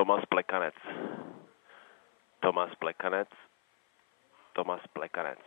Tomas Plekanec. Tomas Plekanec. Tomas Plekanec.